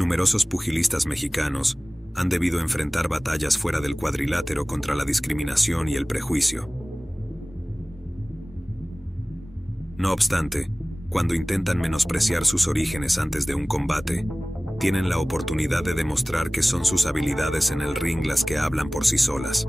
numerosos pugilistas mexicanos han debido enfrentar batallas fuera del cuadrilátero contra la discriminación y el prejuicio. No obstante, cuando intentan menospreciar sus orígenes antes de un combate, tienen la oportunidad de demostrar que son sus habilidades en el ring las que hablan por sí solas.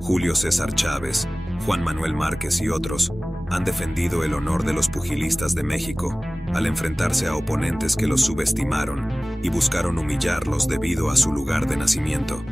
Julio César Chávez, Juan Manuel Márquez y otros han defendido el honor de los pugilistas de México al enfrentarse a oponentes que los subestimaron y buscaron humillarlos debido a su lugar de nacimiento.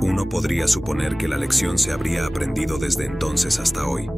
Uno podría suponer que la lección se habría aprendido desde entonces hasta hoy.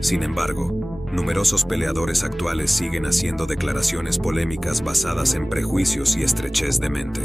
Sin embargo, numerosos peleadores actuales siguen haciendo declaraciones polémicas basadas en prejuicios y estrechez de mente.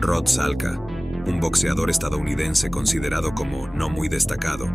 Rod Salka, un boxeador estadounidense considerado como no muy destacado,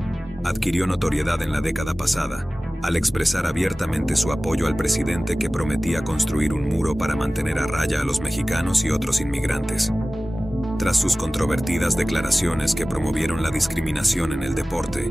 adquirió notoriedad en la década pasada al expresar abiertamente su apoyo al presidente que prometía construir un muro para mantener a raya a los mexicanos y otros inmigrantes. Tras sus controvertidas declaraciones que promovieron la discriminación en el deporte,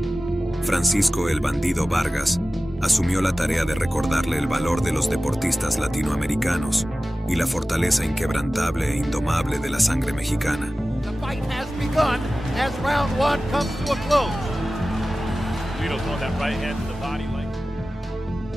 Francisco el Bandido Vargas asumió la tarea de recordarle el valor de los deportistas latinoamericanos y la fortaleza inquebrantable e indomable de la sangre mexicana.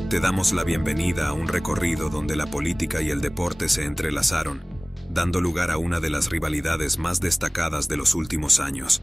Te damos la bienvenida a un recorrido donde la política y el deporte se entrelazaron, dando lugar a una de las rivalidades más destacadas de los últimos años.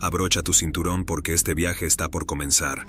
Abrocha tu cinturón porque este viaje está por comenzar.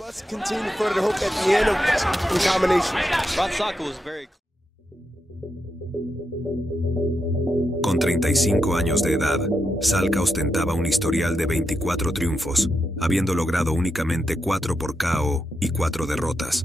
Con 35 años de edad, Salka ostentaba un historial de 24 triunfos, habiendo logrado únicamente 4 por KO y 4 derrotas.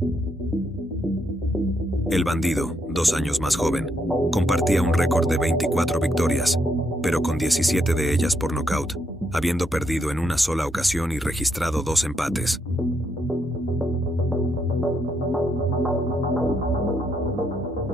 El bandido, dos años más joven, compartía un récord de 24 victorias, pero con 17 de ellas por nocaut, habiendo perdido en una sola ocasión y registrado dos empates.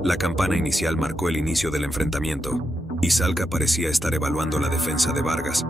La campana inicial marcó el inicio del enfrentamiento, y Salka parecía estar evaluando la defensa de Vargas,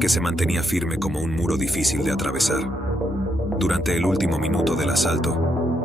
que se mantenía firme como un muro difícil de atravesar. Durante el último minuto del asalto,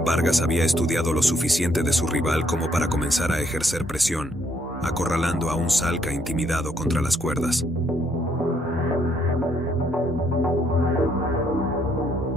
Vargas había estudiado lo suficiente de su rival como para comenzar a ejercer presión, acorralando a un Salka intimidado contra las cuerdas.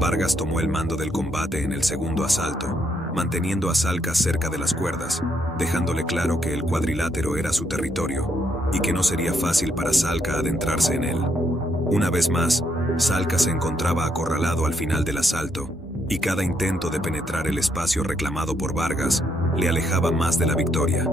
Vargas tomó el mando del combate en el segundo asalto, manteniendo a Salka cerca de las cuerdas, dejándole claro que el cuadrilátero era su territorio y que no sería fácil para Salka adentrarse en él. Una vez más, Salka se encontraba acorralado al final del asalto, y cada intento de penetrar el espacio reclamado por Vargas le alejaba más de la victoria.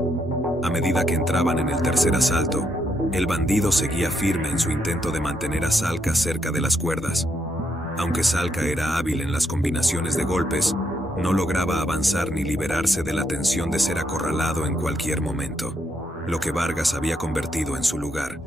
A medida que entraban en el tercer asalto, el bandido seguía firme en su intento de mantener a Salka cerca de las cuerdas. Aunque Salka era hábil en las combinaciones de golpes, no lograba avanzar ni liberarse de la tensión de ser acorralado en cualquier momento lo que Vargas había convertido en su lugar.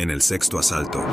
En el sexto asalto,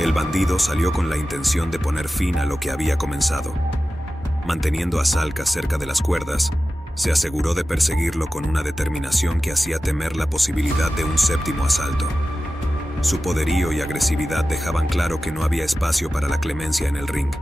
el bandido salió con la intención de poner fin a lo que había comenzado. Manteniendo a Salca cerca de las cuerdas, se aseguró de perseguirlo con una determinación que hacía temer la posibilidad de un séptimo asalto. Su poderío y agresividad dejaban claro que no había espacio para la clemencia en el ring.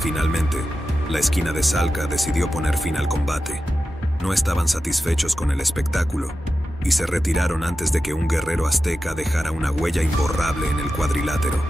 Finalmente, la esquina de Salca decidió poner fin al combate. No estaban satisfechos con el espectáculo y se retiraron antes de que un guerrero azteca dejara una huella imborrable en el cuadrilátero.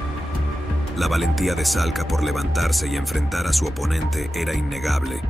La valentía de Salca por levantarse y enfrentar a su oponente era innegable,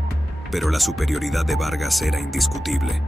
pero la superioridad de Vargas era indiscutible.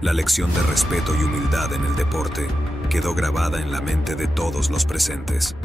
La lección de respeto y humildad en el deporte quedó grabada en la mente de todos los presentes.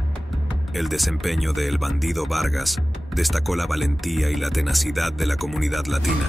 El desempeño de El Bandido Vargas destacó la valentía y la tenacidad de la comunidad latina,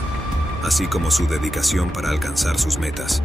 así como su dedicación para alcanzar sus metas.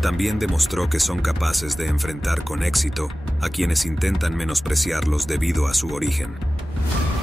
También demostró que son capaces de enfrentar con éxito a quienes intentan menospreciarlos debido a su origen.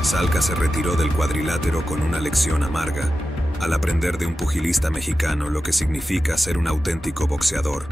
Salca se retiró del cuadrilátero con una lección amarga, al aprender de un pugilista mexicano lo que significa ser un auténtico boxeador,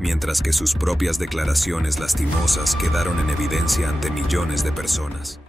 mientras que sus propias declaraciones lastimosas quedaron en evidencia ante millones de personas.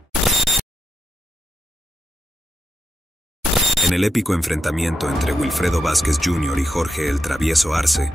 En el épico enfrentamiento entre Wilfredo Vázquez Jr. y Jorge el Travieso Arce,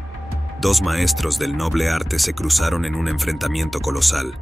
Dos maestros del noble arte se cruzaron en un enfrentamiento colosal.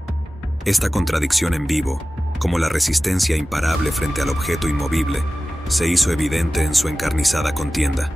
Esta contradicción en vivo, como la resistencia imparable frente al objeto inmovible, se hizo evidente en su encarnizada contienda.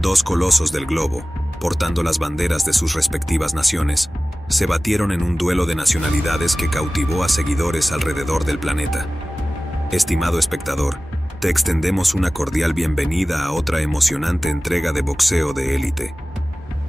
Dos colosos del globo, portando las banderas de sus respectivas naciones, se batieron en un duelo de nacionalidades que cautivó a seguidores alrededor del planeta. Estimado espectador, te extendemos una cordial bienvenida a otra emocionante entrega de boxeo de élite.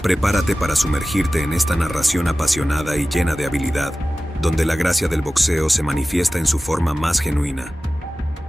Prepárate para sumergirte en esta narración apasionada y llena de habilidad, donde la gracia del boxeo se manifiesta en su forma más genuina.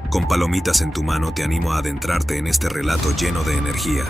Con palomitas en tu mano te animo a adentrarte en este relato lleno de energía.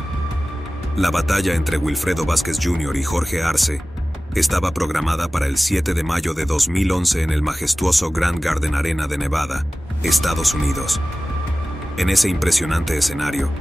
La batalla entre Wilfredo Vázquez Jr. y Jorge Arce estaba programada para el 7 de mayo de 2011 en el majestuoso Grand Garden Arena de Nevada, Estados Unidos. En ese impresionante escenario,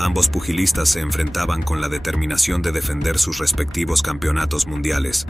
Ambos pugilistas se enfrentaban con la determinación de defender sus respectivos campeonatos mundiales.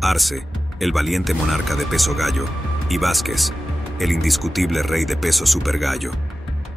Arce, el valiente monarca de peso gallo, y Vázquez, el indiscutible rey de peso super gallo.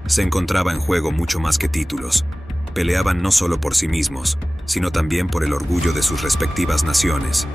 Se encontraba en juego mucho más que títulos. Peleaban no solo por sí mismos, sino también por el orgullo de sus respectivas naciones,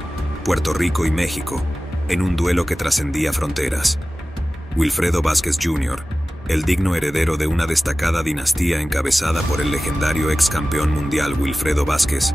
Puerto Rico y México, en un duelo que trascendía fronteras. Wilfredo Vázquez Jr., el digno heredero de una destacada dinastía encabezada por el legendario ex campeón mundial Wilfredo Vázquez,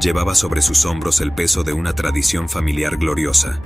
llevaba sobre sus hombros el peso de una tradición familiar gloriosa.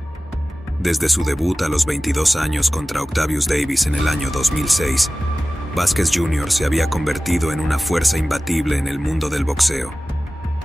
Desde su debut a los 22 años contra Octavius Davis en el año 2006, Vázquez Jr. se había convertido en una fuerza imbatible en el mundo del boxeo.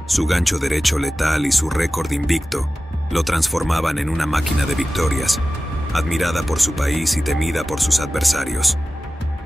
Su gancho derecho letal y su récord invicto lo transformaban en una máquina de victorias, admirada por su país y temida por sus adversarios.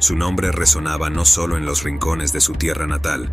Su nombre resonaba no solo en los rincones de su tierra natal,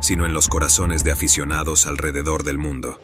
sino en los corazones de aficionados alrededor del mundo.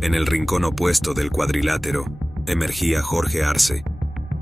En el rincón opuesto del cuadrilátero, emergía Jorge Arce,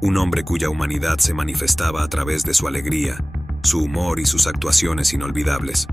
un hombre cuya humanidad se manifestaba a través de su alegría, su humor y sus actuaciones inolvidables.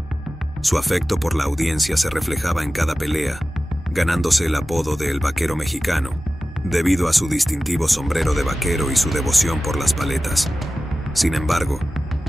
Su afecto por la audiencia se reflejaba en cada pelea, ganándose el apodo de El Vaquero Mexicano, debido a su distintivo sombrero de vaquero y su devoción por las paletas. Sin embargo,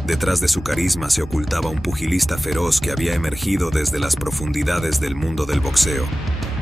detrás de su carisma se ocultaba un pugilista feroz que había emergido desde las profundidades del mundo del boxeo,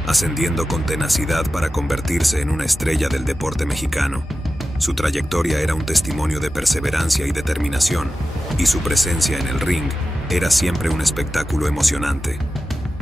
ascendiendo con tenacidad para convertirse en una estrella del deporte mexicano. Su trayectoria era un testimonio de perseverancia y determinación, y su presencia en el ring era siempre un espectáculo emocionante.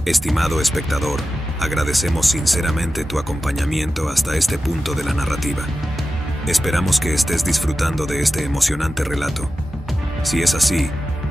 Estimado espectador, agradecemos sinceramente tu acompañamiento hasta este punto de la narrativa. Esperamos que estés disfrutando de este emocionante relato. Si es así,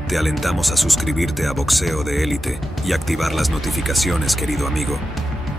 te alentamos a suscribirte a Boxeo de Élite y activar las notificaciones, querido amigo,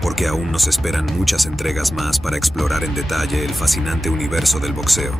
porque aún nos esperan muchas entregas más para explorar en detalle el fascinante universo del boxeo.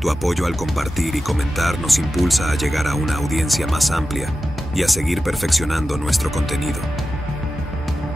Tu apoyo al compartir y comentar nos impulsa a llegar a una audiencia más amplia y a seguir perfeccionando nuestro contenido.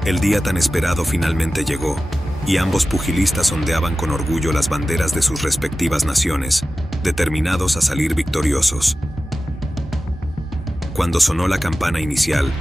El día tan esperado finalmente llegó, y ambos pugilistas ondeaban con orgullo las banderas de sus respectivas naciones, determinados a salir victoriosos. Cuando sonó la campana inicial,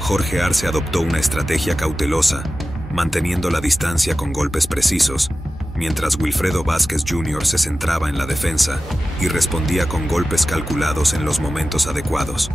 Jorge Arce adoptó una estrategia cautelosa, manteniendo la distancia con golpes precisos, mientras Wilfredo Vázquez Jr. se centraba en la defensa y respondía con golpes calculados en los momentos adecuados.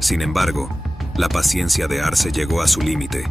Sin embargo, la paciencia de Arce llegó a su límite,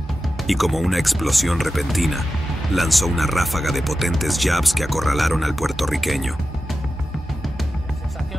y como una explosión repentina, lanzó una ráfaga de potentes jabs que acorralaron al puertorriqueño.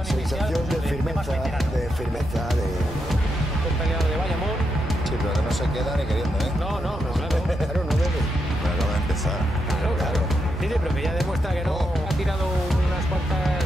Sensación de firmeza, de firmeza, de... Un peleador de Bayamón. Sí, pero que no se queda ni queriendo, ¿eh? No, no, no, claro. Claro, no debe. Pero acaba de empezar. Claro, claro. Sí, sí, pero que ya demuestra que no ha tirado unas cuantas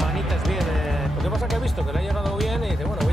manitas bien. eh. Lo que pasa es que ha visto que le ha llegado bien y dice, bueno,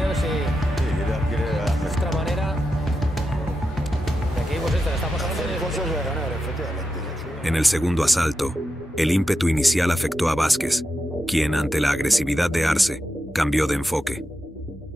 En el segundo asalto, el ímpetu inicial afectó a Vázquez, quien ante la agresividad de Arce, cambió de enfoque.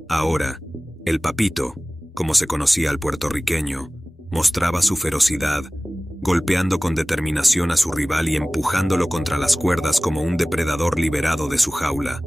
Ahora, el papito, como se conocía al puertorriqueño, mostraba su ferocidad, golpeando con determinación a su rival y empujándolo contra las cuerdas como un depredador liberado de su jaula.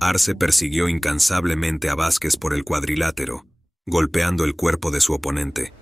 Arce persiguió incansablemente a Vázquez por el cuadrilátero, golpeando el cuerpo de su oponente.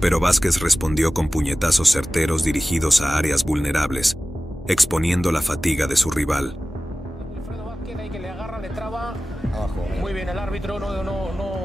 Pero Vázquez respondió con puñetazos certeros dirigidos a áreas vulnerables, exponiendo la fatiga de su rival. Wilfredo Vázquez ahí que le agarra, le traba. Abajo. Muy bien el árbitro, no, no, no.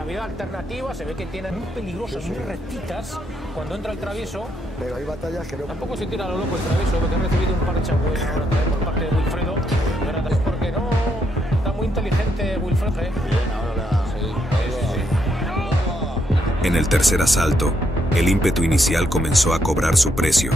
Había alternativa, se ve que tienen muy peligrosas, muy rectitas cuando entra el travieso. Pero hay batallas que no... Tampoco se tira a lo loco el travieso, porque ha recibido un par de chagües ahora también por parte de Wilfredo. Pero es porque no está muy inteligente Wilfredo. ¿eh? Bien, ahora. Sí, En el tercer asalto, el ímpetu inicial comenzó a cobrar su precio,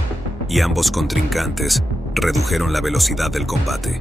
y ambos contrincantes redujeron la velocidad del combate.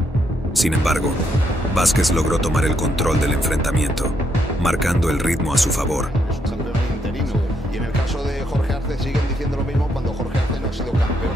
Sin embargo, Vázquez logró tomar el control del enfrentamiento, marcando el ritmo a su favor. campeón interino. Y en el caso de Jorge Arce siguen diciendo lo mismo cuando Jorge Arce no ha sido campeón.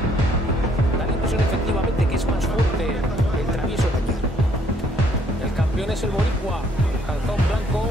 Da la impresión efectivamente que es más fuerte el travieso de aquí. El campeón es el boricua, calzón blanco.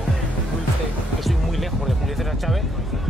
Lejos de Julio César Chávez,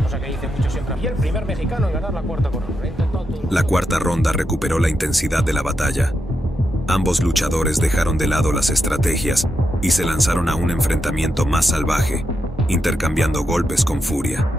cosa que dice mucho siempre. Y el primer mexicano en ganar la cuarta corona. Ha intentado todo. La cuarta ronda recuperó la intensidad de la batalla. Ambos luchadores dejaron de lado las estrategias y se lanzaron a un enfrentamiento más salvaje, intercambiando golpes con furia.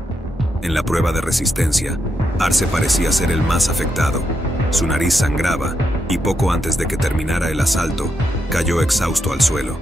En la prueba de resistencia, Arce parecía ser el más afectado. Su nariz sangraba y poco antes de que terminara el asalto, cayó exhausto al suelo.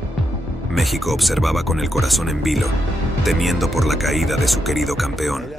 México observaba con el corazón en vilo, temiendo por la caída de su querido campeón.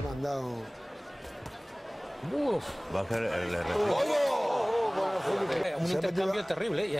Eh, un intercambio terrible.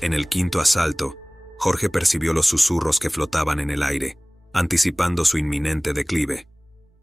En el quinto asalto, Jorge percibió los susurros que flotaban en el aire, anticipando su inminente declive.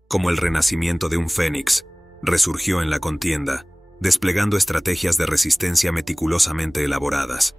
Como el renacimiento de un fénix, resurgió en la contienda, desplegando estrategias de resistencia meticulosamente elaboradas.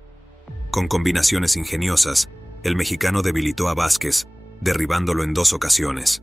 Con combinaciones ingeniosas, el mexicano debilitó a Vázquez, derribándolo en dos ocasiones.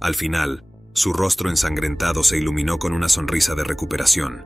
Al final, su rostro ensangrentado se iluminó con una sonrisa de recuperación.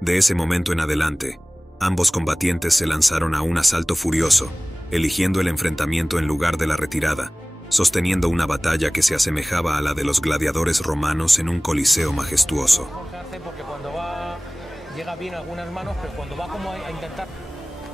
De ese momento en adelante, ambos combatientes se lanzaron a un asalto furioso, eligiendo el enfrentamiento en lugar de la retirada, sosteniendo una batalla que se asemejaba a la de los gladiadores romanos en un coliseo majestuoso.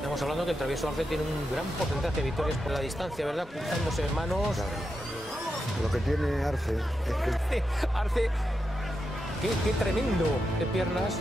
Estamos hablando que el travieso Arce tiene un gran porcentaje de victorias por la distancia, ¿verdad? Cruzándose en manos. Lo que tiene Arce es que Arce, qué, qué tremendo de piernas.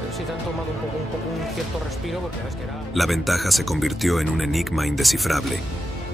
Pero sí te han tomado un poco, un poco un cierto respiro porque ves que era. La ventaja se convirtió en un enigma indescifrable.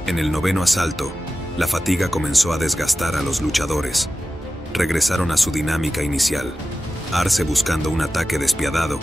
En el noveno asalto, la fatiga comenzó a desgastar a los luchadores. Regresaron a su dinámica inicial, Arce buscando un ataque despiadado,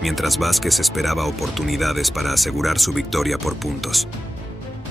mientras Vázquez esperaba oportunidades para asegurar su victoria por puntos.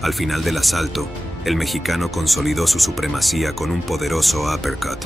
Al final del asalto, el mexicano consolidó su supremacía con un poderoso uppercut.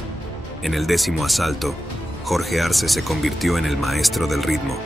En el décimo asalto, Jorge Arce se convirtió en el maestro del ritmo,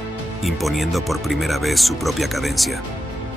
imponiendo por primera vez su propia cadencia.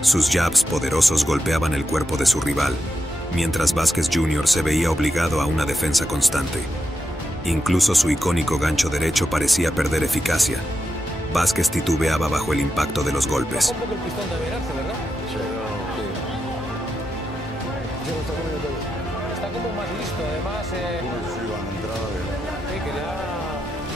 Sus jabs poderosos golpeaban el cuerpo de su rival, mientras Vázquez Jr. se veía obligado a una defensa constante. Incluso su icónico gancho derecho parecía perder eficacia. Vázquez titubeaba bajo el impacto de los golpes. Un poco el pistón de Verarce, ¿verdad? se lo está como más listo, además. Eh, Sí, que le da.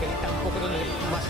Que le da un poco de más.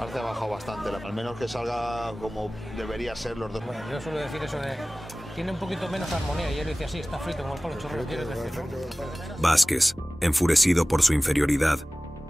Arce ha bajado bastante, al menos que salga como debería ser los dos. Bueno, yo suelo decir eso de. Tiene un poquito menos armonía y él dice así, está frito como el palo chorrero, ¿quieres decir? no? Vázquez, enfurecido por su inferioridad,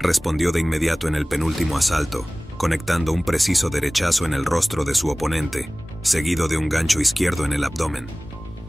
respondió de inmediato en el penúltimo asalto, conectando un preciso derechazo en el rostro de su oponente, seguido de un gancho izquierdo en el abdomen.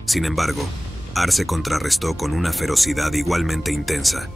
Sin embargo, Arce contrarrestó con una ferocidad igualmente intensa.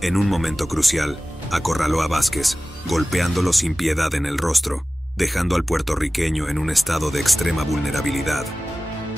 En un momento crucial, acorraló a Vázquez, golpeándolo sin piedad en el rostro, dejando al puertorriqueño en un estado de extrema vulnerabilidad.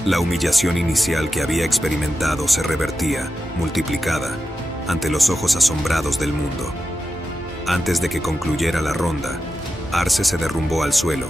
La humillación inicial que había experimentado se revertía, multiplicada, ante los ojos asombrados del mundo. Antes de que concluyera la ronda, Arce se derrumbó al suelo,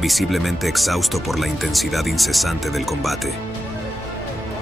visiblemente exhausto por la intensidad incesante del combate.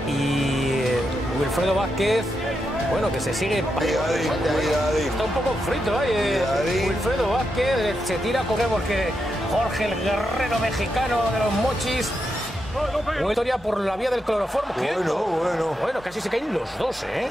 Y eh, Wilfredo Vázquez, bueno, que se sigue. Está un poco frito ahí. eh. Wilfredo Vázquez eh, se tira a correr porque Jorge, el guerrero mexicano de los mochis. Una historia por la vía del cloroformo. Bueno, bueno. Bueno, casi se caen los dos, ¿eh?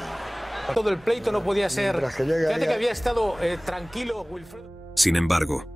Todo el pleito no podía ser. Que Fíjate que había estado eh, tranquilo Wilfredo. Sin embargo,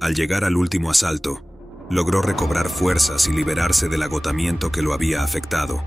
al llegar al último asalto, logró recobrar fuerzas y liberarse del agotamiento que lo había afectado,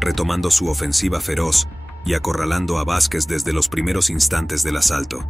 retomando su ofensiva feroz y acorralando a Vázquez desde los primeros instantes del asalto.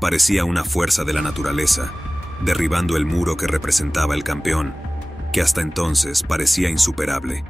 Parecía una fuerza de la naturaleza, derribando el muro que representaba el campeón, que hasta entonces parecía insuperable.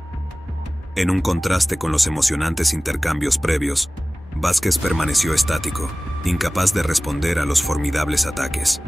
En un contraste con los emocionantes intercambios previos, Vázquez permaneció estático, incapaz de responder a los formidables ataques.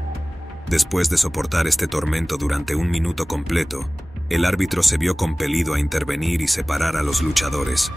Después de soportar este tormento durante un minuto completo, el árbitro se vio compelido a intervenir y separar a los luchadores.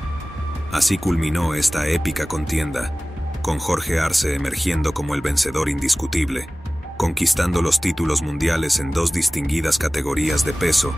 Así culminó esta épica contienda, con Jorge Arce emergiendo como el vencedor indiscutible, conquistando los títulos mundiales en dos distinguidas categorías de peso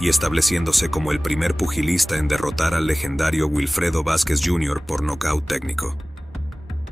y estableciéndose como el primer pugilista en derrotar al legendario Wilfredo Vázquez Jr. por nocaut técnico.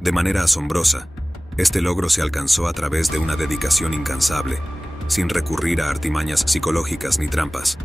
De manera asombrosa, este logro se alcanzó a través de una dedicación incansable, sin recurrir a artimañas psicológicas ni trampas.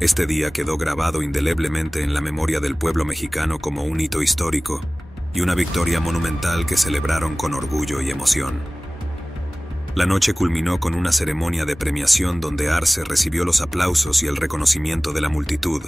Este día quedó grabado indeleblemente en la memoria del pueblo mexicano como un hito histórico y una victoria monumental que celebraron con orgullo y emoción. La noche culminó con una ceremonia de premiación donde Arce recibió los aplausos y el reconocimiento de la multitud,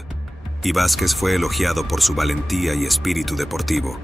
y Vázquez fue elogiado por su valentía y espíritu deportivo.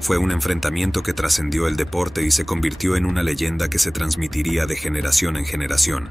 Fue un enfrentamiento que trascendió el deporte y se convirtió en una leyenda que se transmitiría de generación en generación.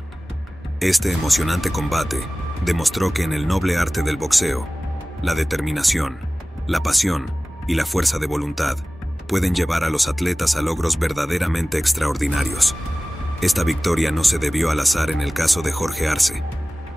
Este emocionante combate demostró que en el noble arte del boxeo, la determinación, la pasión y la fuerza de voluntad pueden llevar a los atletas a logros verdaderamente extraordinarios. Esta victoria no se debió al azar en el caso de Jorge Arce.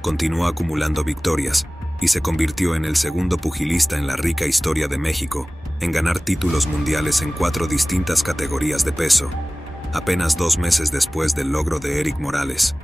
Continuó acumulando victorias y se convirtió en el segundo pugilista en la rica historia de México en ganar títulos mundiales en cuatro distintas categorías de peso, apenas dos meses después del logro de Eric Morales.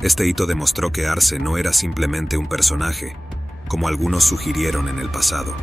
Este hito demostró que Arce no era simplemente un personaje, como algunos sugirieron en el pasado.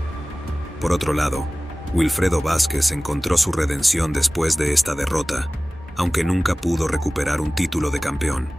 Por otro lado, Wilfredo Vázquez encontró su redención después de esta derrota, aunque nunca pudo recuperar un título de campeón.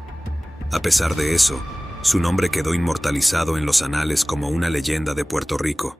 A pesar de eso, su nombre quedó inmortalizado en los anales como una leyenda de Puerto Rico.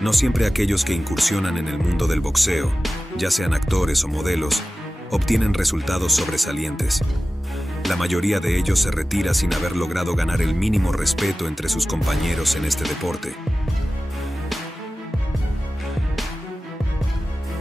No siempre aquellos que incursionan en el mundo del boxeo, ya sean actores o modelos, obtienen resultados sobresalientes. La mayoría de ellos se retira sin haber logrado ganar el mínimo respeto entre sus compañeros en este deporte.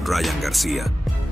Ryan García,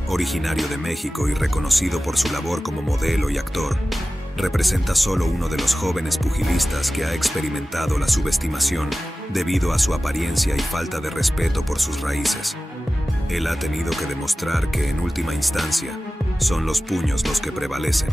originario de México y reconocido por su labor como modelo y actor, representa solo uno de los jóvenes pugilistas que ha experimentado la subestimación debido a su apariencia y falta de respeto por sus raíces. Él ha tenido que demostrar que en última instancia son los puños los que prevalecen.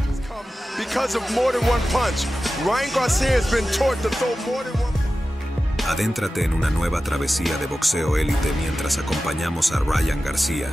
Adéntrate en una nueva travesía de boxeo élite mientras acompañamos a Ryan García,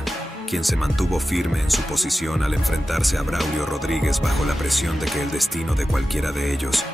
quien se mantuvo firme en su posición al enfrentarse a Braulio Rodríguez bajo la presión de que el destino de cualquiera de ellos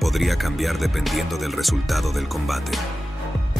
podría cambiar dependiendo del resultado del combate.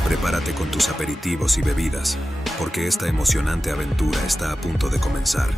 Prepárate con tus aperitivos y bebidas, porque esta emocionante aventura está a punto de comenzar.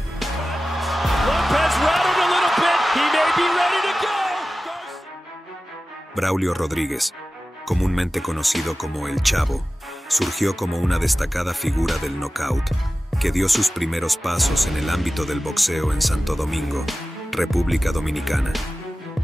Braulio Rodríguez, comúnmente conocido como El Chavo, surgió como una destacada figura del knockout, que dio sus primeros pasos en el ámbito del boxeo en Santo Domingo, República Dominicana.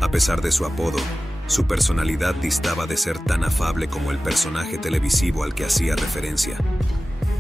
A pesar de su apodo, su personalidad distaba de ser tan afable como el personaje televisivo al que hacía referencia.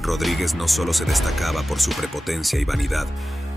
Rodríguez no solo se destacaba por su prepotencia y vanidad,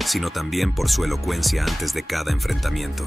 sino también por su elocuencia antes de cada enfrentamiento.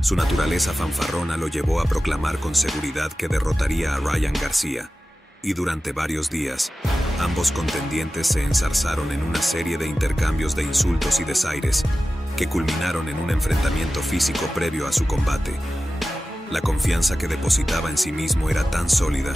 Su naturaleza fanfarrona lo llevó a proclamar con seguridad que derrotaría a Ryan García, y durante varios días, ambos contendientes se enzarzaron en una serie de intercambios de insultos y desaires, que culminaron en un enfrentamiento físico previo a su combate. La confianza que depositaba en sí mismo era tan sólida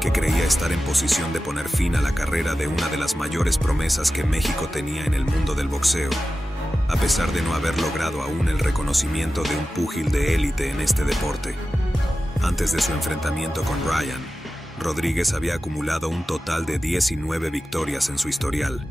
que creía estar en posición de poner fin a la carrera de una de las mayores promesas que México tenía en el mundo del boxeo, a pesar de no haber logrado aún el reconocimiento de un púgil de élite en este deporte. Antes de su enfrentamiento con Ryan, Rodríguez había acumulado un total de 19 victorias en su historial,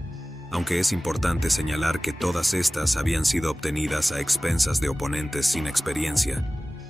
aunque es importante señalar que todas estas habían sido obtenidas a expensas de oponentes sin experiencia,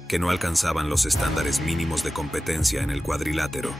que no alcanzaban los estándares mínimos de competencia en el cuadrilátero.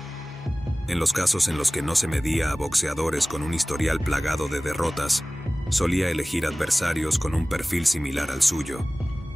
En los casos en los que no se medía a boxeadores con un historial plagado de derrotas, solía elegir adversarios con un perfil similar al suyo,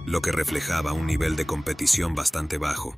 lo que reflejaba un nivel de competición bastante bajo.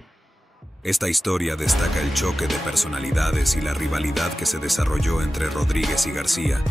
Esta historia destaca el choque de personalidades y la rivalidad que se desarrolló entre Rodríguez y García,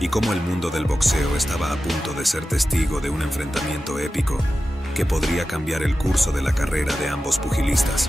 y cómo el mundo del boxeo estaba a punto de ser testigo de un enfrentamiento épico que podría cambiar el curso de la carrera de ambos pugilistas.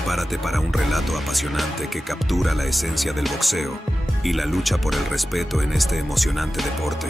Prepárate para un relato apasionante que captura la esencia del boxeo y la lucha por el respeto en este emocionante deporte.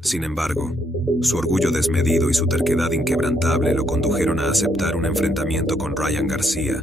Sin embargo, su orgullo desmedido y su terquedad inquebrantable lo condujeron a aceptar un enfrentamiento con Ryan García,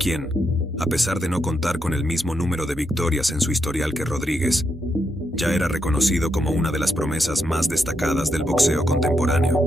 quien, a pesar de no contar con el mismo número de victorias en su historial que Rodríguez, ya era reconocido como una de las promesas más destacadas del boxeo contemporáneo.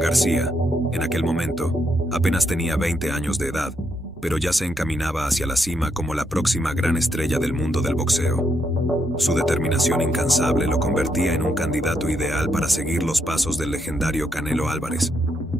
García, en aquel momento, apenas tenía 20 años de edad, pero ya se encaminaba hacia la cima como la próxima gran estrella del mundo del boxeo. Su determinación incansable lo convertía en un candidato ideal para seguir los pasos del legendario Canelo Álvarez,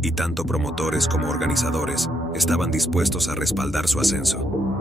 y tanto promotores como organizadores estaban dispuestos a respaldar su ascenso.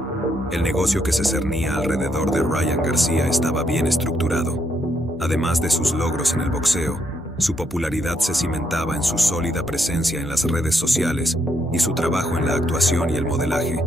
El negocio que se cernía alrededor de Ryan García estaba bien estructurado. Además de sus logros en el boxeo, su popularidad se cimentaba en su sólida presencia en las redes sociales y su trabajo en la actuación y el modelaje.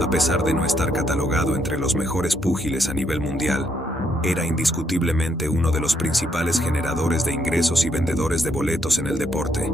A pesar de no estar catalogado entre los mejores púgiles a nivel mundial, era indiscutiblemente uno de los principales generadores de ingresos y vendedores de boletos en el deporte.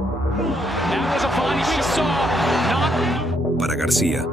Para García,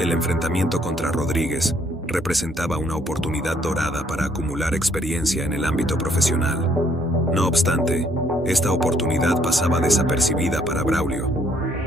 el enfrentamiento contra Rodríguez representaba una oportunidad dorada para acumular experiencia en el ámbito profesional. No obstante, esta oportunidad pasaba desapercibida para Braulio,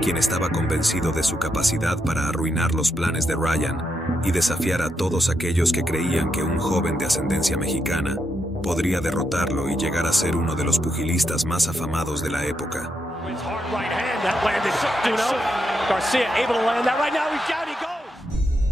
quien estaba convencido de su capacidad para arruinar los planes de Ryan y desafiar a todos aquellos que creían que un joven de ascendencia mexicana podría derrotarlo y llegar a ser uno de los pugilistas más afamados de la época.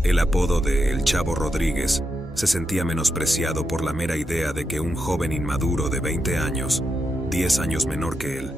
El apodo de El Chavo Rodríguez se sentía menospreciado por la mera idea de que un joven inmaduro de 20 años, 10 años menor que él,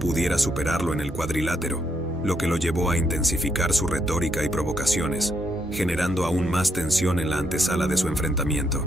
pudiera superarlo en el cuadrilátero, lo que lo llevó a intensificar su retórica y provocaciones, generando aún más tensión en la antesala de su enfrentamiento.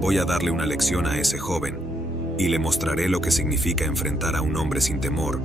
Voy a darle una lección a ese joven, y le mostraré lo que significa enfrentar a un hombre sin temor.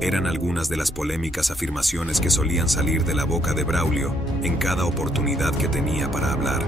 Eran algunas de las polémicas afirmaciones que solían salir de la boca de Braulio en cada oportunidad que tenía para hablar.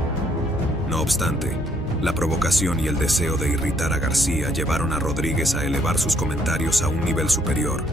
No obstante, la provocación y el deseo de irritar a García llevaron a Rodríguez a elevar sus comentarios a un nivel superior.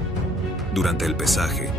Durante el pesaje,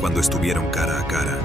cuando estuvieron cara a cara,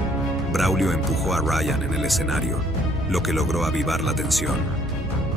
Braulio empujó a Ryan en el escenario, lo que logró avivar la tensión.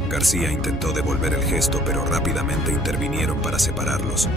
García intentó devolver el gesto, pero rápidamente intervinieron para separarlos.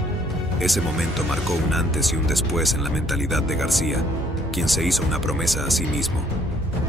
Ese momento marcó un antes y un después en la mentalidad de García, quien se hizo una promesa a sí mismo,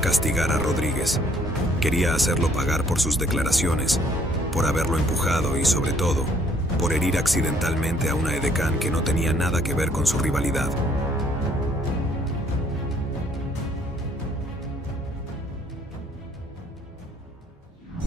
castigar a Rodríguez. Quería hacerlo pagar por sus declaraciones, por haberlo empujado y, sobre todo, por herir accidentalmente a una edecán que no tenía nada que ver con su rivalidad.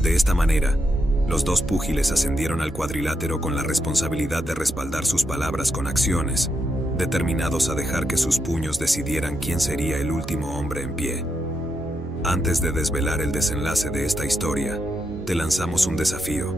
De esta manera, los dos púgiles ascendieron al cuadrilátero con la responsabilidad de respaldar sus palabras con acciones, determinados a dejar que sus puños decidieran quién sería el último hombre en pie. Antes de desvelar el desenlace de esta historia, te lanzamos un desafío.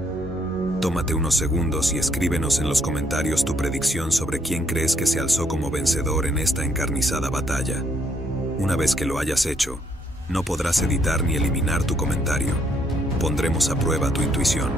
Tómate unos segundos y escríbenos en los comentarios tu predicción sobre quién crees que se alzó como vencedor en esta encarnizada batalla. Una vez que lo hayas hecho, no podrás editar ni eliminar tu comentario. Pondremos a prueba tu intuición.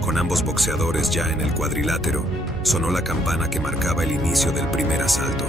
Con ambos boxeadores ya en el cuadrilátero, sonó la campana que marcaba el inicio del primer asalto.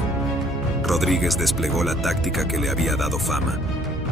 Rodríguez desplegó la táctica que le había dado fama,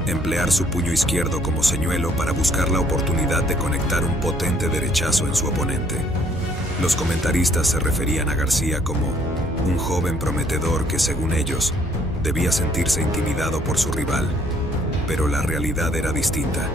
emplear su puño izquierdo como señuelo para buscar la oportunidad de conectar un potente derechazo en su oponente. Los comentaristas se referían a García como un joven prometedor que, según ellos, debía sentirse intimidado por su rival, pero la realidad era distinta.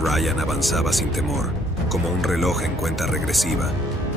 Ryan avanzaba sin temor, como un reloj en cuenta regresiva,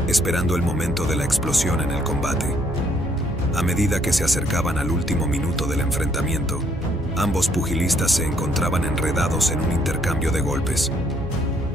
esperando el momento de la explosión en el combate. A medida que se acercaban al último minuto del enfrentamiento, ambos pugilistas se encontraban enredados en un intercambio de golpes.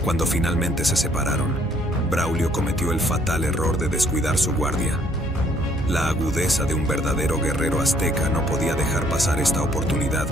Cuando finalmente se separaron, Braulio cometió el fatal error de descuidar su guardia. La agudeza de un verdadero guerrero azteca no podía dejar pasar esta oportunidad,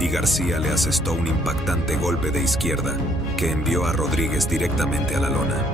y García le asestó un impactante golpe de izquierda que envió a Rodríguez directamente a la lona.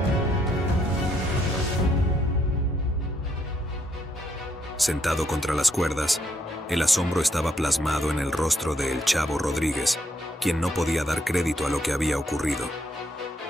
Sentado contra las cuerdas, el asombro estaba plasmado en el rostro de El Chavo Rodríguez, quien no podía dar crédito a lo que había ocurrido.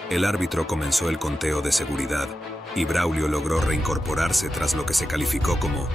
El árbitro comenzó el conteo de seguridad y Braulio logró reincorporarse tras lo que se calificó como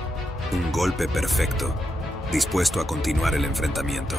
un golpe perfecto, dispuesto a continuar el enfrentamiento.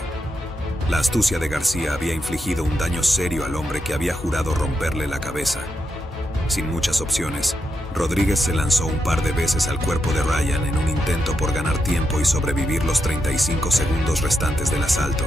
La astucia de García había infligido un daño serio al hombre que había jurado romperle la cabeza. Sin muchas opciones, Rodríguez se lanzó un par de veces al cuerpo de Ryan en un intento por ganar tiempo y sobrevivir los 35 segundos restantes del asalto.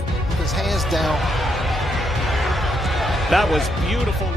That was beautiful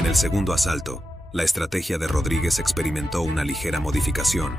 En el segundo asalto, la estrategia de Rodríguez experimentó una ligera modificación.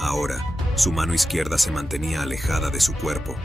Ahora, su mano izquierda se mantenía alejada de su cuerpo,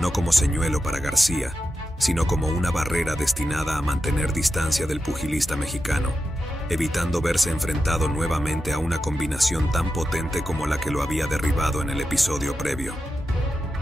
no como señuelo para García, sino como una barrera destinada a mantener distancia del pugilista mexicano, evitando verse enfrentado nuevamente a una combinación tan potente como la que lo había derribado en el episodio previo.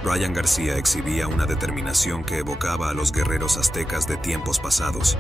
Ryan García exhibía una determinación que evocaba a los guerreros aztecas de tiempos pasados.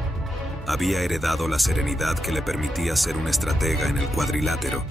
Había heredado la serenidad que le permitía ser un estratega en el cuadrilátero,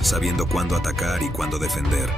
sabiendo cuándo atacar y cuándo defender.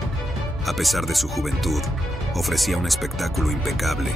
A pesar de su juventud, ofrecía un espectáculo impecable,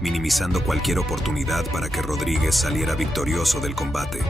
minimizando cualquier oportunidad para que Rodríguez saliera victorioso del combate.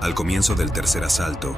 Al comienzo del tercer asalto,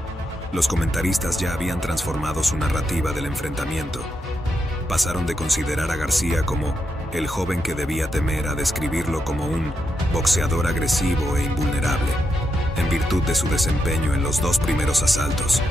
los comentaristas ya habían transformado su narrativa del enfrentamiento. Pasaron de considerar a García como el joven que debía temer a describirlo como un boxeador agresivo e invulnerable, en virtud de su desempeño en los dos primeros asaltos.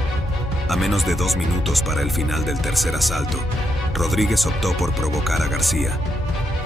A menos de dos minutos para el final del tercer asalto, Rodríguez optó por provocar a García.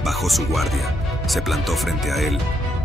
Bajó su guardia, se plantó frente a él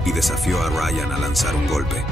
y desafió a Ryan a lanzar un golpe.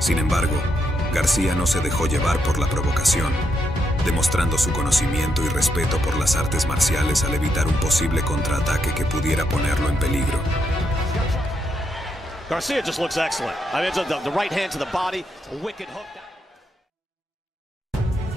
Sin embargo, García no se dejó llevar por la provocación, demostrando su conocimiento y respeto por las artes marciales al evitar un posible contraataque que pudiera ponerlo en peligro. Garcia just looks excellent. I mean, it's the, the right hand to the body, a wicked hook.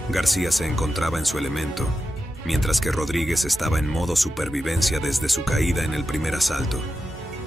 García se encontraba en su elemento, mientras que Rodríguez estaba en modo supervivencia desde su caída en el primer asalto.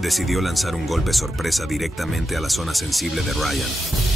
Decidió lanzar un golpe sorpresa directamente a la zona sensible de Ryan,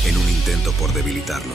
en un intento por debilitarlo.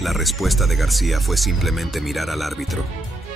La respuesta de García fue simplemente mirar al árbitro,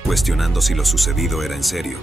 cuestionando si lo sucedido era en serio.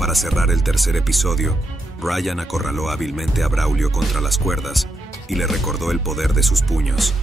Para cerrar el tercer episodio, Ryan acorraló hábilmente a Braulio contra las cuerdas y le recordó el poder de sus puños.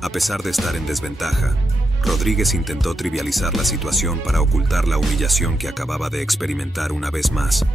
A pesar de estar en desventaja, Rodríguez intentó trivializar la situación para ocultar la humillación que acababa de experimentar una vez más.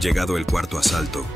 Llegado el cuarto asalto,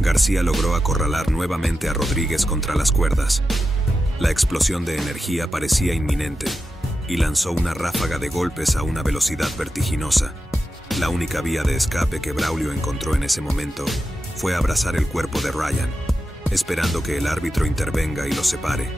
García logró acorralar nuevamente a Rodríguez contra las cuerdas. La explosión de energía parecía inminente y lanzó una ráfaga de golpes a una velocidad vertiginosa. La única vía de escape que Braulio encontró en ese momento fue abrazar el cuerpo de Ryan esperando que el árbitro intervenga y los separe.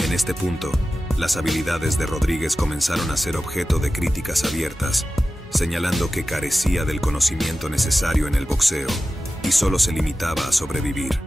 En este punto, Las habilidades de Rodríguez comenzaron a ser objeto de críticas abiertas, señalando que carecía del conocimiento necesario en el boxeo y solo se limitaba a sobrevivir.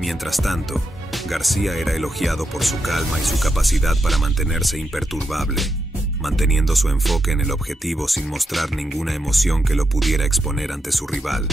Mientras tanto, García era elogiado por su calma y su capacidad para mantenerse imperturbable, manteniendo su enfoque en el objetivo sin mostrar ninguna emoción que lo pudiera exponer ante su rival.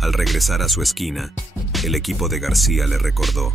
Al regresar a su esquina, el equipo de García le recordó,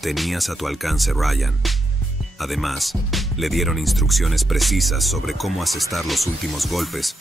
tenías a tu alcance Ryan. Además, le dieron instrucciones precisas sobre cómo asestar los últimos golpes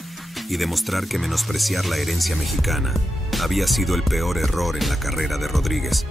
y demostrar que menospreciar la herencia mexicana había sido el peor error en la carrera de Rodríguez.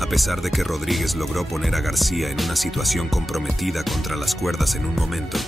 A pesar de que Rodríguez logró poner a García en una situación comprometida contra las cuerdas en un momento,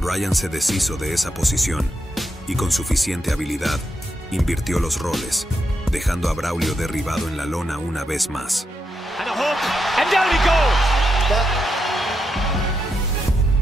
Ryan se deshizo de esa posición y con suficiente habilidad invirtió los roles, dejando a Braulio derribado en la lona una vez más.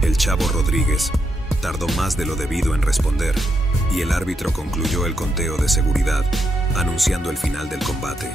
El chavo Rodríguez tardó más de lo debido en responder y el árbitro concluyó el conteo de seguridad, anunciando el final del combate.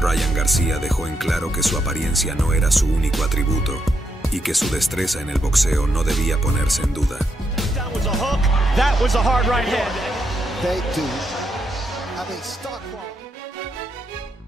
Ryan García dejó en claro que su apariencia no era su único atributo y que su destreza en el boxeo no debía ponerse en duda.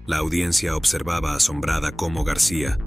La audiencia observaba asombrada cómo García,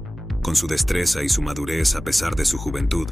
con su destreza y su madurez a pesar de su juventud,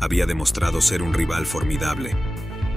había demostrado ser un rival formidable,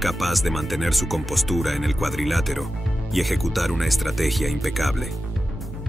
capaz de mantener su compostura en el cuadrilátero y ejecutar una estrategia impecable.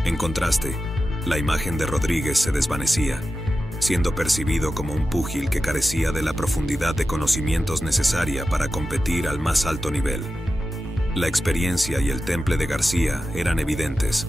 En contraste, la imagen de Rodríguez se desvanecía, siendo percibido como un púgil que carecía de la profundidad de conocimientos necesaria para competir al más alto nivel. La experiencia y el temple de García eran evidentes,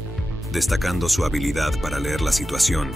destacando su habilidad para leer la situación,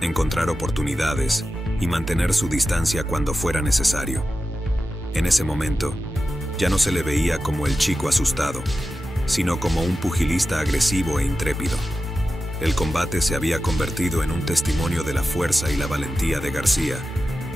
encontrar oportunidades y mantener su distancia cuando fuera necesario. En ese momento, ya no se le veía como el chico asustado, sino como un pugilista agresivo e intrépido. El combate se había convertido en un testimonio de la fuerza y la valentía de García,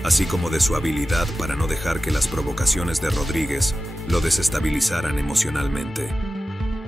así como de su habilidad para no dejar que las provocaciones de Rodríguez lo desestabilizaran emocionalmente.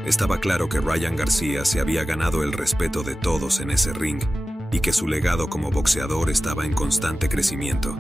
Estaba claro que Ryan García se había ganado el respeto de todos en ese ring y que su legado como boxeador estaba en constante crecimiento.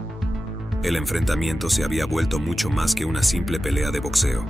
El enfrentamiento se había vuelto mucho más que una simple pelea de boxeo.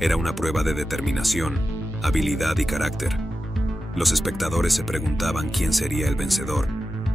Era una prueba de determinación, habilidad y carácter. Los espectadores se preguntaban quién sería el vencedor,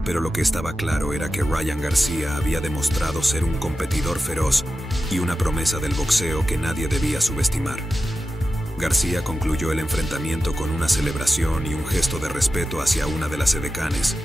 pero lo que estaba claro era que Ryan García había demostrado ser un competidor feroz y una promesa del boxeo que nadie debía subestimar. García concluyó el enfrentamiento con una celebración y un gesto de respeto hacia una de las edecanes,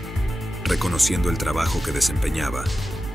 reconociendo el trabajo que desempeñaba,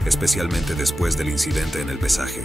especialmente después del incidente en el pesaje.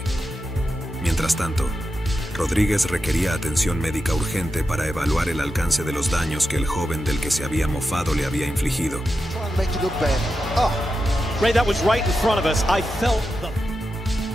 Mientras tanto, Rodríguez requería atención médica urgente para evaluar el alcance de los daños que el joven del que se había mofado le había infligido.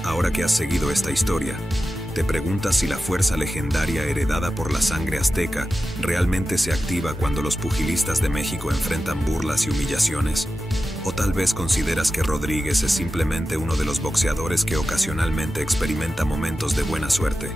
Ahora que has seguido esta historia, ¿te preguntas si la fuerza legendaria heredada por la sangre azteca realmente se activa cuando los pugilistas de México enfrentan burlas y humillaciones? ¿O tal vez consideras que Rodríguez es simplemente uno de los boxeadores que ocasionalmente experimenta momentos de buena suerte?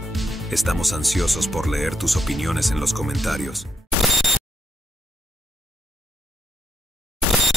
Estamos ansiosos por leer tus opiniones en los comentarios.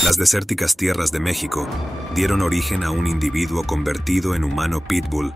Las desérticas tierras de México dieron origen a un individuo convertido en humano pitbull,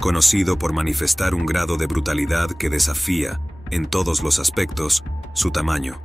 conocido por manifestar un grado de brutalidad que desafía, en todos los aspectos, su tamaño.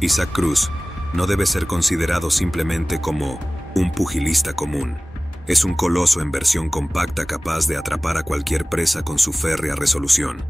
Isaac Cruz no debe ser considerado simplemente como un pugilista común. Es un coloso en versión compacta capaz de atrapar a cualquier presa con su férrea resolución.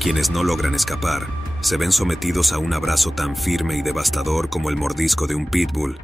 Quienes no logran escapar se ven sometidos a un abrazo tan firme y devastador como el mordisco de un pitbull.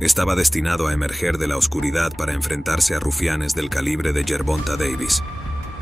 Estaba destinado a emerger de la oscuridad para enfrentarse a rufianes del calibre de Gervonta Davis.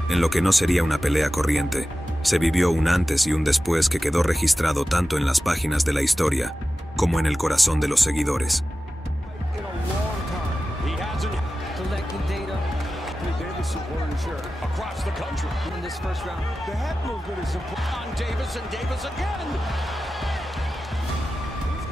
En lo que no sería una pelea corriente, se vivió un antes y un después que quedó registrado tanto en las páginas de la historia como en el corazón de los seguidores.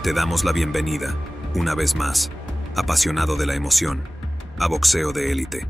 Te damos la bienvenida, una vez más, apasionado de la emoción, a Boxeo de Élite.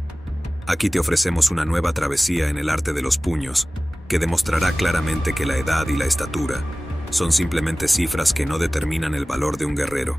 Aquí te ofrecemos una nueva travesía en el arte de los puños, que demostrará claramente que la edad y la estatura son simplemente cifras que no determinan el valor de un guerrero.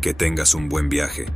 Que tengas un buen viaje.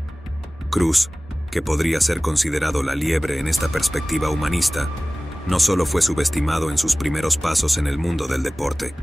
Cruz, que podría ser considerado la liebre en esta perspectiva humanista, no solo fue subestimado en sus primeros pasos en el mundo del deporte,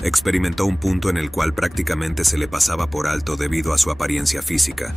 experimentó un punto en el cual prácticamente se le pasaba por alto debido a su apariencia física.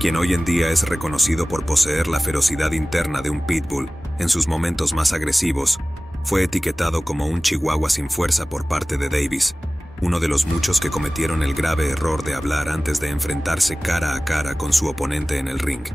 Quien hoy en día es reconocido por poseer la ferocidad interna de un pitbull en sus momentos más agresivos, fue etiquetado como un chihuahua sin fuerza por parte de Davis, uno de los muchos que cometieron el grave error de hablar antes de enfrentarse cara a cara con su oponente en el ring.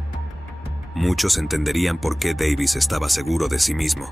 Muchos entenderían por qué Davis estaba seguro de sí mismo.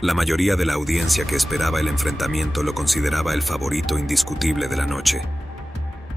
La mayoría de la audiencia que esperaba el enfrentamiento lo consideraba el favorito indiscutible de la noche.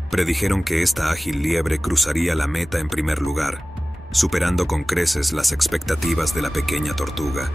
Predijeron que esta ágil liebre cruzaría la meta en primer lugar, superando con creces las expectativas de la pequeña tortuga.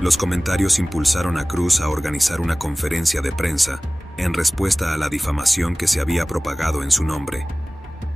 Los comentarios impulsaron a Cruz a organizar una conferencia de prensa en respuesta a la difamación que se había propagado en su nombre.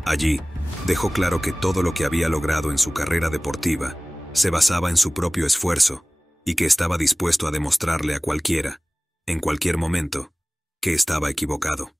Allí, dejó claro que todo lo que había logrado en su carrera deportiva se basaba en su propio esfuerzo y que estaba dispuesto a demostrarle a cualquiera, en cualquier momento, que estaba equivocado.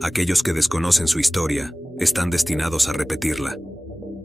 Aquellos que desconocen su historia están destinados a repetirla.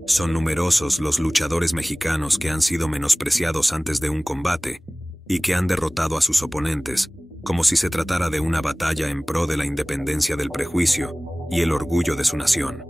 Son numerosos los luchadores mexicanos que han sido menospreciados antes de un combate y que han derrotado a sus oponentes como si se tratara de una batalla en pro de la independencia del prejuicio y el orgullo de su nación.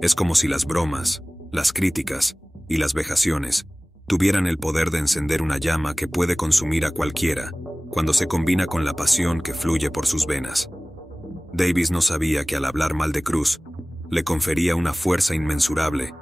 Es como si las bromas, las críticas y las vejaciones tuvieran el poder de encender una llama que puede consumir a cualquiera cuando se combina con la pasión que fluye por sus venas. Davis no sabía que al hablar mal de Cruz, le confería una fuerza inmensurable,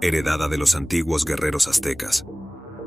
heredada de los antiguos guerreros aztecas.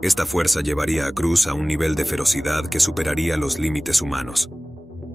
Esta fuerza llevaría a Cruz a un nivel de ferocidad que superaría los límites humanos.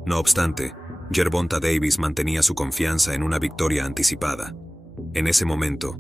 No obstante, Gervonta Davis mantenía su confianza en una victoria anticipada. En ese momento,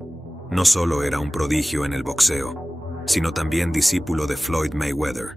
no solo era un prodigio en el boxeo, sino también discípulo de Floyd Mayweather,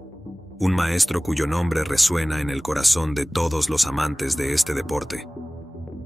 un maestro cuyo nombre resuena en el corazón de todos los amantes de este deporte.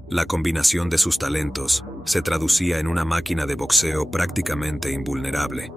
La combinación de sus talentos se traducía en una máquina de boxeo prácticamente invulnerable.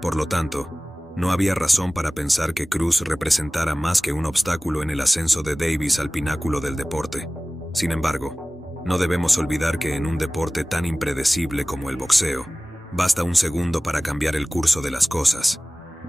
Por lo tanto, no había razón para pensar que Cruz representara más que un obstáculo en el ascenso de Davis al pináculo del deporte. Sin embargo, no debemos olvidar que en un deporte tan impredecible como el boxeo, basta un segundo para cambiar el curso de las cosas.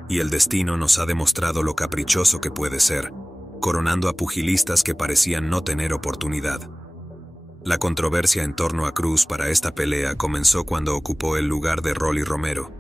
Y el destino nos ha demostrado lo caprichoso que puede ser, coronando a pugilistas que parecían no tener oportunidad. La controversia en torno a Cruz para esta pelea comenzó cuando ocupó el lugar de Rolly Romero,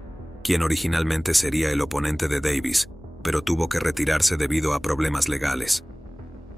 quien originalmente sería el oponente de Davis, pero tuvo que retirarse debido a problemas legales.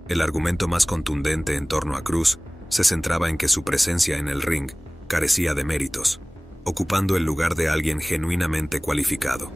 El argumento más contundente en torno a Cruz se centraba en que su presencia en el ring carecía de méritos, ocupando el lugar de alguien genuinamente cualificado.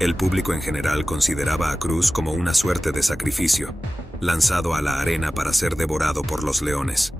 El público en general consideraba a Cruz como una suerte de sacrificio, lanzado a la arena para ser devorado por los leones.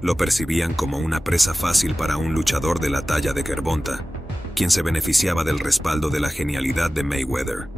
Lo percibían como una presa fácil para un luchador de la talla de Gervonta, quien se beneficiaba del respaldo de la genialidad de Mayweather.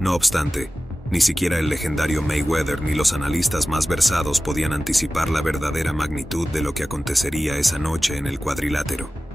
No obstante, ni siquiera el legendario Mayweather ni los analistas más versados podían anticipar la verdadera magnitud de lo que acontecería esa noche en el cuadrilátero.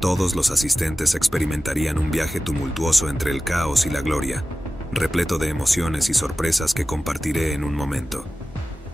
Todos los asistentes experimentarían un viaje tumultuoso entre el caos y la gloria, repleto de emociones y sorpresas que compartiré en un momento.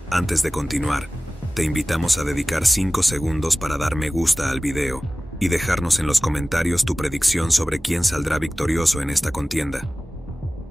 Antes de continuar, te invitamos a dedicar 5 segundos para dar me gusta al video y dejarnos en los comentarios tu predicción sobre quién saldrá victorioso en esta contienda.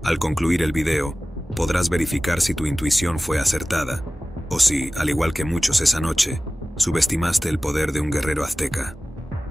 Al concluir el video, podrás verificar si tu intuición fue acertada, o si, al igual que muchos esa noche, subestimaste el poder de un guerrero azteca.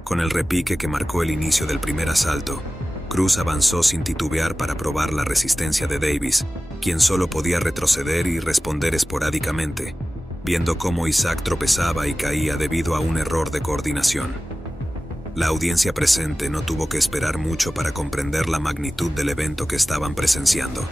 Con el repique que marcó el inicio del primer asalto, Cruz avanzó sin titubear para probar la resistencia de Davis, quien solo podía retroceder y responder esporádicamente, viendo cómo Isaac tropezaba y caía debido a un error de coordinación. La audiencia presente no tuvo que esperar mucho para comprender la magnitud del evento que estaban presenciando.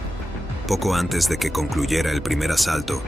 Poco antes de que concluyera el primer asalto,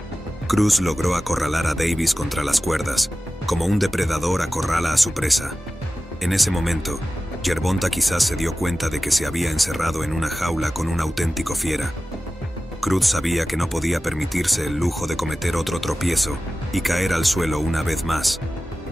Cruz logró acorralar a Davis contra las cuerdas, como un depredador acorrala a su presa. En ese momento, Yerbonta quizás se dio cuenta de que se había encerrado en una jaula con un auténtico fiera. Cruz sabía que no podía permitirse el lujo de cometer otro tropiezo y caer al suelo una vez más,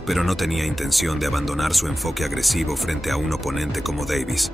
pero no tenía intención de abandonar su enfoque agresivo frente a un oponente como Davis.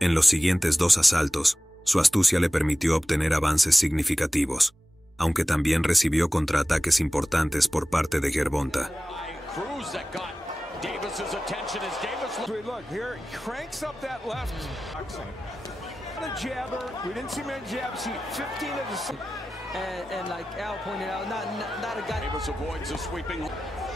En los siguientes dos asaltos, su astucia le permitió obtener avances significativos, aunque también recibió contraataques importantes por parte de Gervonta.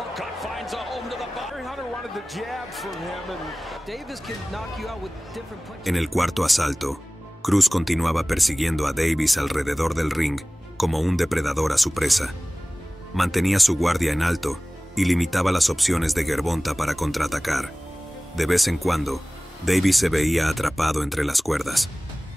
Uppercut finds a home to the body. Barry Hunter wanted the jab from him, and Davis can knock you out with different punches. En el cuarto asalto, Cruz continuaba persiguiendo a Davis alrededor del ring como un depredador a su presa. Mantenía su guardia en alto y limitaba las opciones de Gervonta para contraatacar. De vez en cuando, Davis se veía atrapado entre las cuerdas,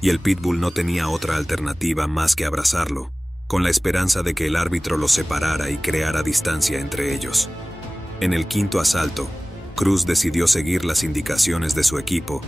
y el Pitbull no tenía otra alternativa más que abrazarlo, con la esperanza de que el árbitro los separara y creara distancia entre ellos. En el quinto asalto, Cruz decidió seguir las indicaciones de su equipo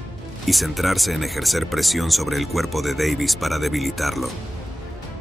y centrarse en ejercer presión sobre el cuerpo de Davis para debilitarlo.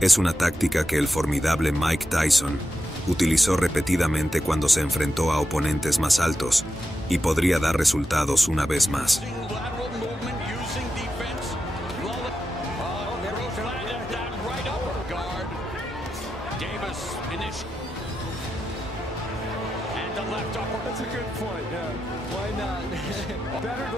Es una táctica que el formidable Mike Tyson utilizó repetidamente cuando se enfrentó a oponentes más altos y podría dar resultados una vez más.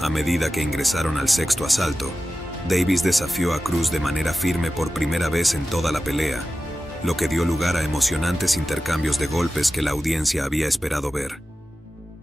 A medida que ingresaron al sexto asalto, Davis desafió a Cruz de manera firme por primera vez en toda la pelea, lo que dio lugar a emocionantes intercambios de golpes que la audiencia había esperado ver.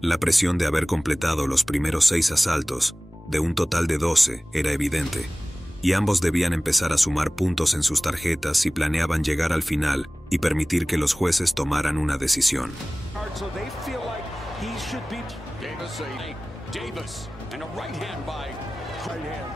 La presión de haber completado los primeros seis asaltos, de un total de 12, era evidente, y ambos debían empezar a sumar puntos en sus tarjetas si planeaban llegar al final y permitir que los jueces tomaran una decisión. He should be Davis a Davis and a right hand by right hand.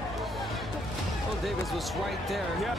Oh, Davis was right there. Yeah.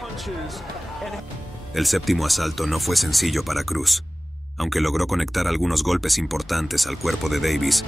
Punches and El séptimo asalto no fue sencillo para Cruz. Aunque logró conectar algunos golpes importantes al cuerpo de Davis,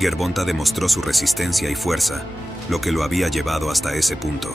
Gervonta demostró su resistencia y fuerza, lo que lo había llevado hasta ese punto.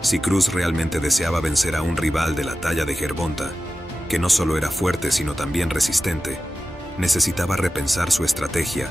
Si Cruz realmente deseaba vencer a un rival de la talla de Gervonta, que no solo era fuerte sino también resistente, necesitaba repensar su estrategia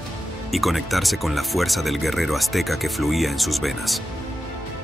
y conectarse con la fuerza del guerrero azteca que fluía en sus venas.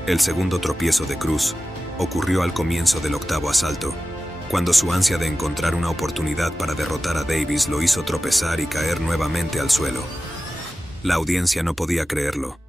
El segundo tropiezo de Cruz ocurrió al comienzo del octavo asalto, cuando su ansia de encontrar una oportunidad para derrotar a Davis lo hizo tropezar y caer nuevamente al suelo. La audiencia no podía creerlo.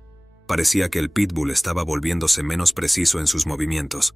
Parecía que el Pitbull estaba volviéndose menos preciso en sus movimientos,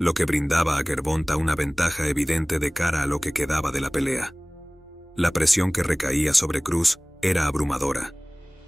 lo que brindaba a Gervonta una ventaja evidente de cara a lo que quedaba de la pelea. La presión que recaía sobre Cruz era abrumadora.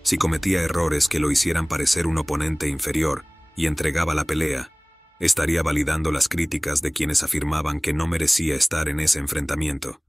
Si cometía errores que lo hicieran parecer un oponente inferior y entregaba la pelea, estaría validando las críticas de quienes afirmaban que no merecía estar en ese enfrentamiento.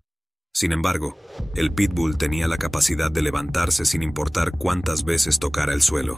Sin embargo, el Pitbull tenía la capacidad de levantarse sin importar cuántas veces tocara el suelo.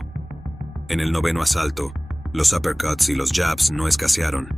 En el noveno asalto, los uppercuts y los jabs no escasearon.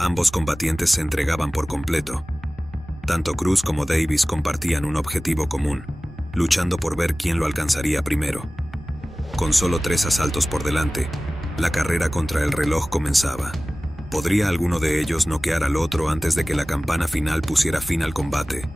Ambos combatientes se entregaban por completo. Tanto Cruz como Davis compartían un objetivo común, luchando por ver quién lo alcanzaría primero. Con solo tres asaltos por delante, la carrera contra el reloj comenzaba. ¿Podría alguno de ellos noquear al otro antes de que la campana final pusiera fin al combate?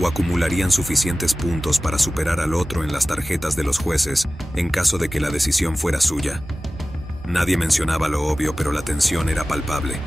¿O acumularían suficientes puntos para superar al otro en las tarjetas de los jueces en caso de que la decisión fuera suya? Nadie mencionaba lo obvio, pero la tensión era palpable.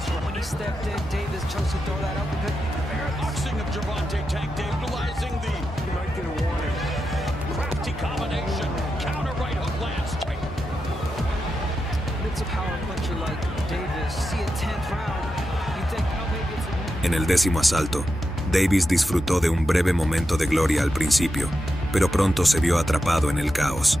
El décimo asalto, Davis disfrutó de un breve momento de gloria al principio, pero pronto se vio atrapado en el caos.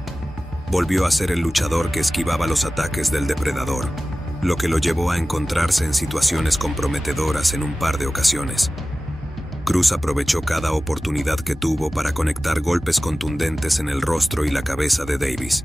Volvió a ser el luchador que esquivaba los ataques del depredador. lo que lo llevó a encontrarse en situaciones comprometedoras en un par de ocasiones. Cruz aprovechó cada oportunidad que tuvo para conectar golpes contundentes en el rostro y la cabeza de Davis.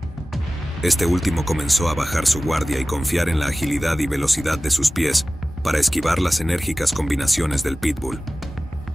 Este último comenzó a bajar su guardia y confiar en la agilidad y velocidad de sus pies para esquivar las enérgicas combinaciones del pitbull.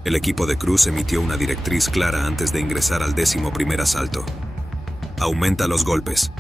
El equipo de Cruz emitió una directriz clara antes de ingresar al décimo primer asalto. Aumenta los golpes.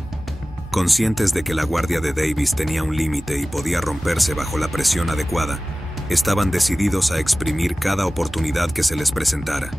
Conscientes de que la guardia de Davis tenía un límite y podía romperse bajo la presión adecuada, estaban decididos a exprimir cada oportunidad que se les presentara.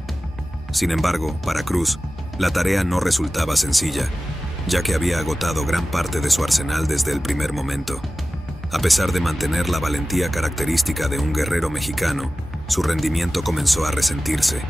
Sin embargo, para Cruz, la tarea no resultaba sencilla, ya que había agotado gran parte de su arsenal desde el primer momento. A pesar de mantener la valentía característica de un guerrero mexicano, su rendimiento comenzó a resentirse.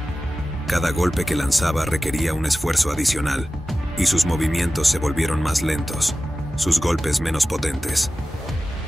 Cada golpe que lanzaba requería un esfuerzo adicional, y sus movimientos se volvieron más lentos, sus golpes menos potentes.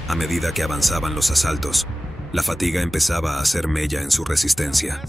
A medida que avanzaban los asaltos, la fatiga empezaba a hacer mella en su resistencia.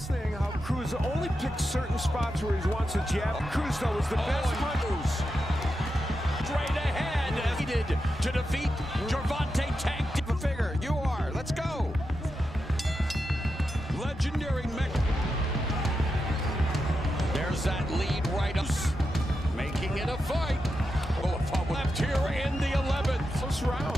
Left here in the 11th. First round.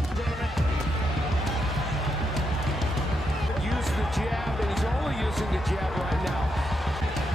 Use the jab, and he's only using the jab right now.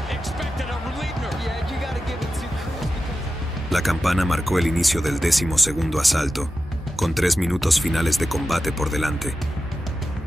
Expected a Liebner. Yeah, you gotta give it to Cruz because La campana marcó el inicio del décimo segundo asalto, con tres minutos finales de combate por delante.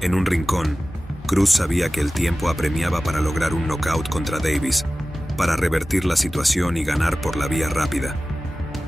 En un rincón, Cruz sabía que el tiempo apremiaba para lograr un knockout contra Davis, para revertir la situación y ganar por la vía rápida.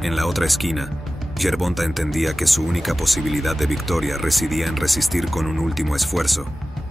En la otra esquina, Gervonta entendía que su única posibilidad de victoria residía en resistir con un último esfuerzo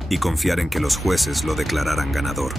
y confiar en que los jueces lo declararan ganador.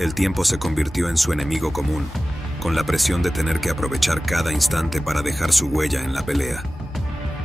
El tiempo se convirtió en su enemigo común, con la presión de tener que aprovechar cada instante para dejar su huella en la pelea.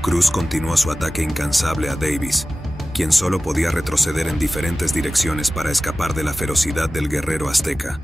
Cruz continuó su ataque incansable a Davis, quien solo podía retroceder en diferentes direcciones para escapar de la ferocidad del guerrero azteca.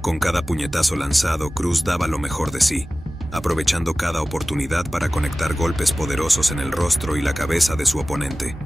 Con cada puñetazo lanzado, Cruz daba lo mejor de sí, aprovechando cada oportunidad para conectar golpes poderosos en el rostro y la cabeza de su oponente.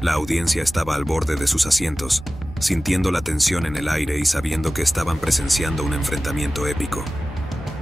La audiencia estaba al borde de sus asientos, sintiendo la tensión en el aire y sabiendo que estaban presenciando un enfrentamiento épico.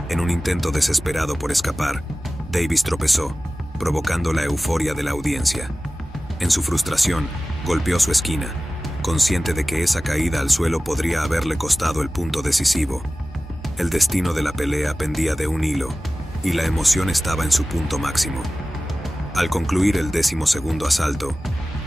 En un intento desesperado por escapar, Davis tropezó, provocando la euforia de la audiencia. En su frustración, golpeó su esquina, consciente de que esa caída al suelo podría haberle costado el punto decisivo. El destino de la pelea pendía de un hilo, y la emoción estaba en su punto máximo. Al concluir el décimo segundo asalto,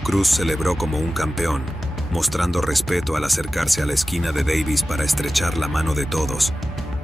Cruz celebró como un campeón, mostrando respeto al acercarse a la esquina de Davis para estrechar la mano de todos,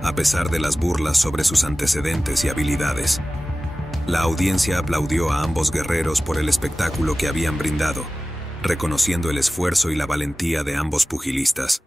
a pesar de las burlas sobre sus antecedentes y habilidades. La audiencia aplaudió a ambos guerreros por el espectáculo que habían brindado, reconociendo el esfuerzo y la valentía de ambos pugilistas.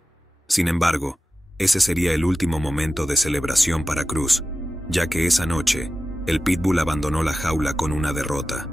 Sin embargo, ese sería el último momento de celebración para Cruz, ya que esa noche, el Pitbull abandonó la jaula con una derrota.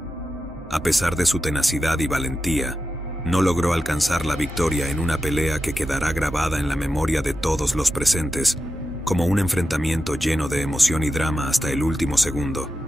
A pesar de su tenacidad y valentía, no logró alcanzar la victoria en una pelea que quedará grabada en la memoria de todos los presentes, como un enfrentamiento lleno de emoción y drama hasta el último segundo.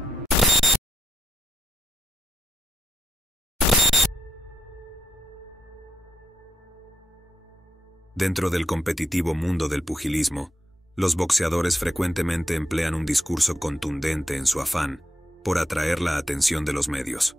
Dentro del competitivo mundo del pugilismo, los boxeadores frecuentemente emplean un discurso contundente en su afán por atraer la atención de los medios.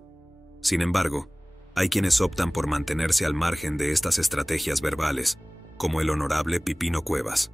Sin embargo, hay quienes optan por mantenerse al margen de estas estrategias verbales, como el honorable Pipino Cuevas.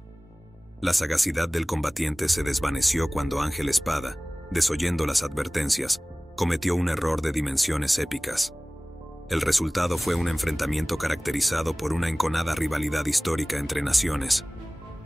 La sagacidad del combatiente se desvaneció cuando Ángel Espada, desoyendo las advertencias, cometió un error de dimensiones épicas. El resultado fue un enfrentamiento caracterizado por una enconada rivalidad histórica entre naciones.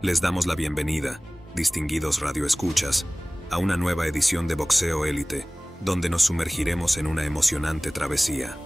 Les damos la bienvenida, distinguidos radioescuchas, a una nueva edición de Boxeo Élite, donde nos sumergiremos en una emocionante travesía.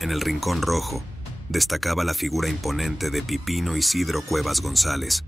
En el Rincón Rojo, destacaba la figura imponente de Pipino Isidro Cuevas González,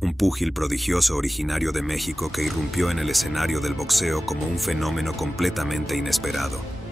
un púgil prodigioso originario de México que irrumpió en el escenario del boxeo como un fenómeno completamente inesperado.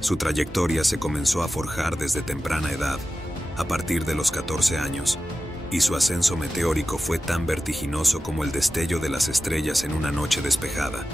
Su trayectoria se comenzó a forjar desde temprana edad, a partir de los 14 años, y su ascenso meteórico fue tan vertiginoso como el destello de las estrellas en una noche despejada.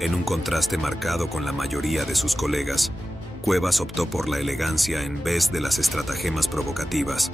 En un contraste marcado con la mayoría de sus colegas, Cuevas optó por la elegancia en vez de las estratagemas provocativas,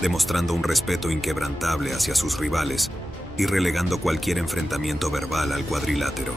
demostrando un respeto inquebrantable hacia sus rivales y relegando cualquier enfrentamiento verbal al cuadrilátero.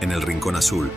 En el rincón azul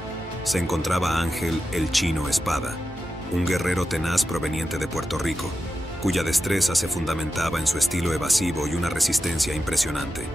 se encontraba Ángel el Chino Espada, un guerrero tenaz proveniente de Puerto Rico, cuya destreza se fundamentaba en su estilo evasivo y una resistencia impresionante.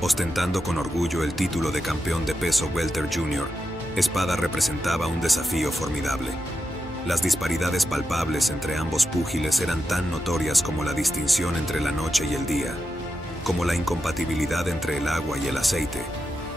Ostentando con orgullo el título de campeón de peso welter junior, Espada representaba un desafío formidable. Las disparidades palpables entre ambos púgiles eran tan notorias como la distinción entre la noche y el día, como la incompatibilidad entre el agua y el aceite,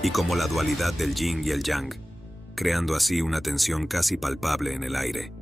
y como la dualidad del yin y el yang, creando así una tensión casi palpable en el aire.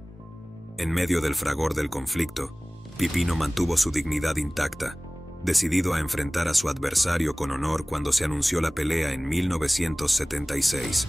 En medio del fragor del conflicto, Pipino mantuvo su dignidad intacta, decidido a enfrentar a su adversario con honor cuando se anunció la pelea en 1976.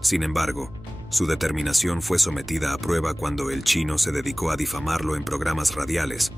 Sin embargo, su determinación fue sometida a prueba cuando el chino se dedicó a difamarlo en programas radiales,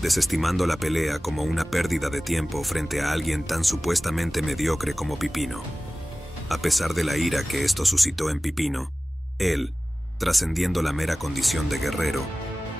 desestimando la pelea como una pérdida de tiempo frente a alguien tan supuestamente mediocre como Pipino. A pesar de la ira que esto suscitó en Pipino, él, trascendiendo la mera condición de guerrero,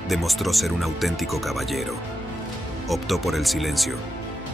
demostró ser un auténtico caballero. Optó por el silencio,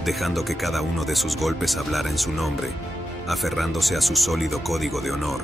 dejando que cada uno de sus golpes hablara en su nombre, aferrándose a su sólido código de honor.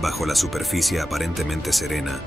Bajo la superficie aparentemente serena,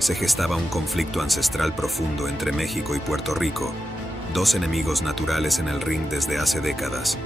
se gestaba un conflicto ancestral profundo entre México y Puerto Rico, dos enemigos naturales en el ring desde hace décadas.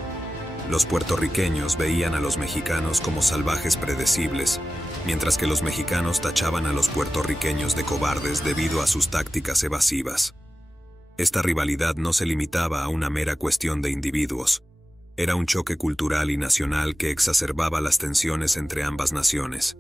Los puertorriqueños veían a los mexicanos como salvajes predecibles, mientras que los mexicanos tachaban a los puertorriqueños de cobardes debido a sus tácticas evasivas. Esta rivalidad no se limitaba a una mera cuestión de individuos, era un choque cultural y nacional que exacerbaba las tensiones entre ambas naciones.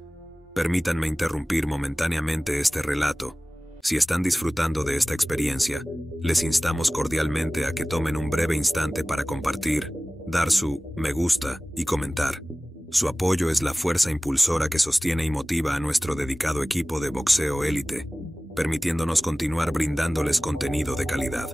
Permítanme interrumpir momentáneamente este relato. Si están disfrutando de esta experiencia, les instamos cordialmente a que tomen un breve instante para compartir, dar su me gusta y comentar. Su apoyo es la fuerza impulsora que sostiene y motiva a nuestro dedicado equipo de boxeo élite, permitiéndonos continuar brindándoles contenido de calidad.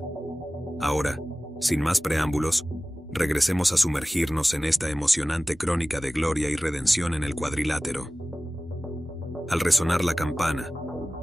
Ahora, sin más preámbulos, regresemos a sumergirnos en esta emocionante crónica de gloria y redención en el cuadrilátero. Al resonar la campana,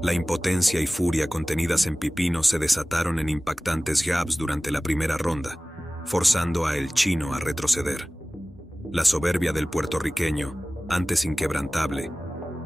la impotencia y furia contenidas en Pipino se desataron en impactantes jabs durante la primera ronda, forzando a el chino a retroceder. La soberbia del puertorriqueño, antes inquebrantable,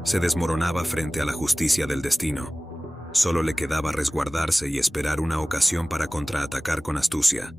se desmoronaba frente a la justicia del destino. Solo le quedaba resguardarse y esperar una ocasión para contraatacar con astucia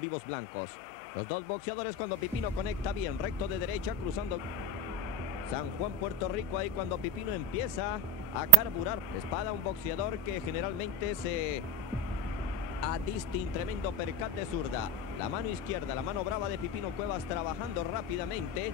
vivos blancos. Los dos boxeadores cuando Pipino conecta bien, recto de derecha, cruzando San Juan, Puerto Rico, ahí cuando Pipino empieza a carburar. Espada, un boxeador que generalmente se a distin, tremendo percate zurda. La mano izquierda, la mano brava de Pipino Cuevas trabajando rápidamente.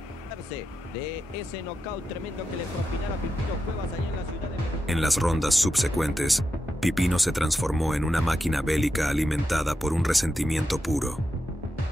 De ese knockout tremendo que le propinara Pipino Cuevas allá en la ciudad de En las rondas subsecuentes, Pipino se transformó en una máquina bélica alimentada por un resentimiento puro.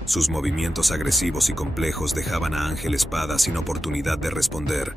Sus movimientos agresivos y complejos dejaban a Ángel Espada sin oportunidad de responder,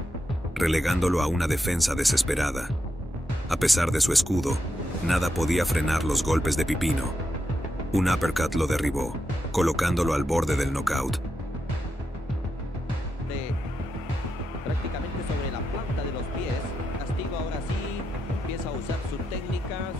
relegándolo a una defensa desesperada. A pesar de su escudo, nada podía frenar los golpes de Pipino. Un uppercut lo derribó, colocándolo al borde del knockout. prácticamente sobre la planta de los pies. Castigo ahora sí, empieza a usar su técnica.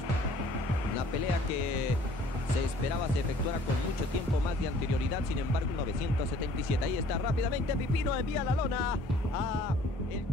La pelea que se esperaba se efectuara con mucho tiempo más de anterioridad, sin embargo 977. Ahí está rápidamente Pipino envía la lona a...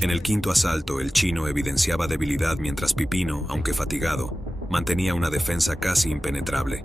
En el quinto asalto, el chino evidenciaba debilidad mientras Pipino, aunque fatigado, mantenía una defensa casi impenetrable.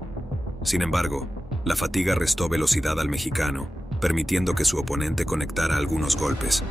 Sin embargo, la fatiga restó velocidad al mexicano, permitiendo que su oponente conectara algunos golpes.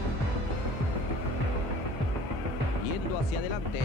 Yendo hacia adelante,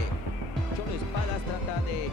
Cholo Espadas trata de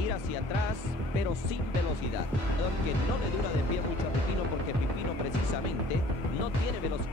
ir hacia atrás, pero sin velocidad. Aunque no le dura de pie mucho a Pipino porque Pipino precisamente no tiene velocidad.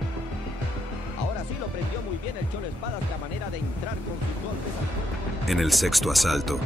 Ahora sí lo prendió muy bien el Cholo Espadas, la manera de entrar con sus golpes. En el sexto asalto,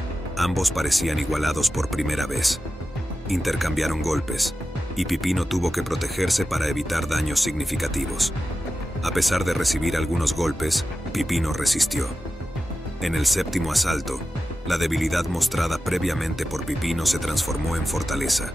ambos parecían igualados por primera vez. Intercambiaron golpes, y Pipino tuvo que protegerse para evitar daños significativos. A pesar de recibir algunos golpes, Pipino resistió. En el séptimo asalto, la debilidad mostrada previamente por Pipino se transformó en fortaleza.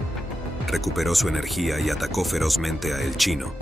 Recuperó su energía y atacó ferozmente a El Chino,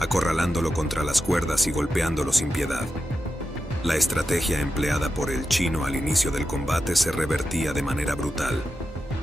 acorralándolo contra las cuerdas y golpeándolo sin piedad. La estrategia empleada por el chino al inicio del combate se revertía de manera brutal.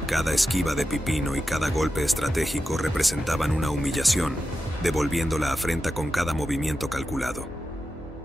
Cada esquiva de Pipino y cada golpe estratégico representaban una humillación, devolviendo la afrenta con cada movimiento calculado.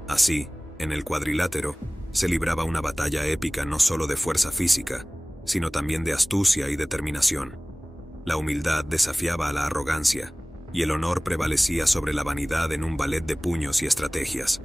Así, en el cuadrilátero, se libraba una batalla épica no solo de fuerza física, sino también de astucia y determinación. La humildad desafiaba a la arrogancia, y el honor prevalecía sobre la vanidad en un ballet de puños y estrategias.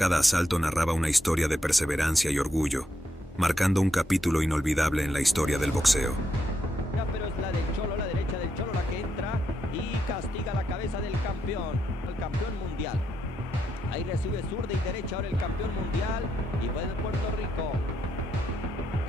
Cada asalto narraba una historia de perseverancia y orgullo, marcando un capítulo inolvidable en la historia del boxeo. Pero es la la derecha del Cholo la que entra y castiga la cabeza del campeón, el campeón mundial. Ahí recibe zurda y derecha ahora el campeón mundial y fue de Puerto Rico.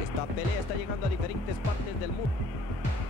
Esta pelea está llegando a diferentes partes del mundo.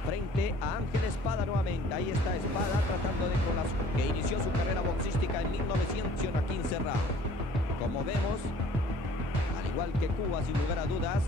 Frente a Ángel Espada nuevamente. Ahí está Espada tratando de con las que inició su carrera boxística en 1900 aquí en Cerrado. Como vemos, al igual que Cuba, sin lugar a dudas,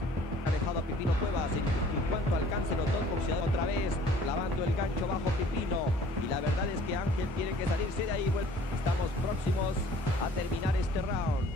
ha dejado a Pipino Cuevas en, en cuanto alcance los dos boxeadores otra vez, clavando el gancho bajo Pipino. Y la verdad es que Ángel tiene que salirse de ahí. Bueno, estamos próximos a terminar este round.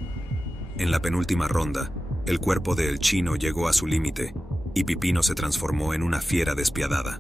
En la penúltima ronda, el cuerpo del chino llegó a su límite y Pipino se transformó en una fiera despiadada.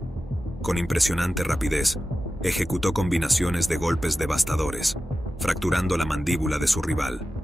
Con impresionante rapidez, ejecutó combinaciones de golpes devastadores, fracturando la mandíbula de su rival.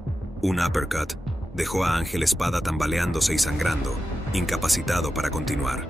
Un uppercut dejó a Ángel Espada tambaleándose y sangrando, incapacitado para continuar.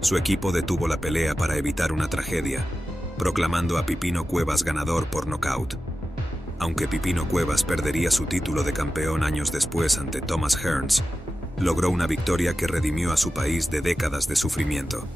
Su equipo detuvo la pelea para evitar una tragedia, proclamando a Pipino Cuevas ganador por nocaut. Aunque Pipino Cuevas perdería su título de campeón años después ante Thomas Hearns, logró una victoria que redimió a su país de décadas de sufrimiento.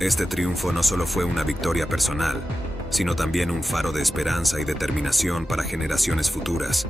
Este triunfo no solo fue una victoria personal, sino también un faro de esperanza y determinación para generaciones futuras,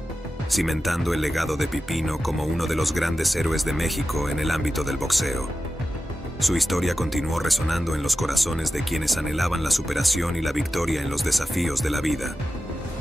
cimentando el legado de Pipino como uno de los grandes héroes de México en el ámbito del boxeo. Su historia continuó resonando en los corazones de quienes anhelaban la superación y la victoria en los desafíos de la vida.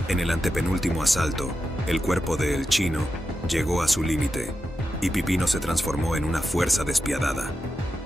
En el antepenúltimo asalto, el cuerpo de El Chino llegó a su límite, y Pipino se transformó en una fuerza despiadada.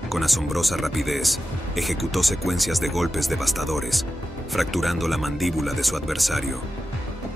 Con asombrosa rapidez, ejecutó secuencias de golpes devastadores, fracturando la mandíbula de su adversario.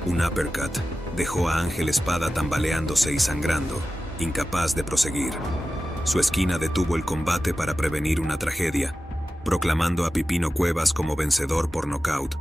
Un uppercut dejó a Ángel Espada tambaleándose y sangrando, incapaz de proseguir. Su esquina detuvo el combate para prevenir una tragedia, proclamando a Pipino Cuevas como vencedor por nocaut.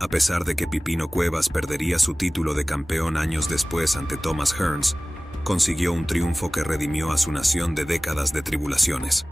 A pesar de que Pipino Cuevas perdería su título de campeón años después ante Thomas Hearns, consiguió un triunfo que redimió a su nación de décadas de tribulaciones.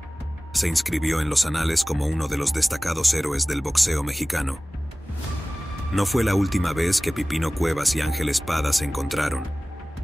Se inscribió en los anales como uno de los destacados héroes del boxeo mexicano. No fue la última vez que Pipino Cuevas y Ángel Espada se encontraron.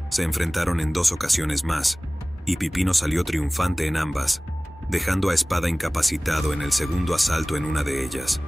Se enfrentaron en dos ocasiones más, y Pipino salió triunfante en ambas, dejando a Espada incapacitado en el segundo asalto en una de ellas.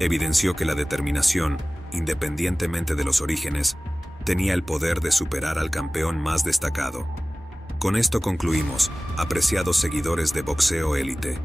Evidenció que la determinación, independientemente de los orígenes, tenía el poder de superar al campeón más destacado. Con esto concluimos, apreciados seguidores de boxeo élite.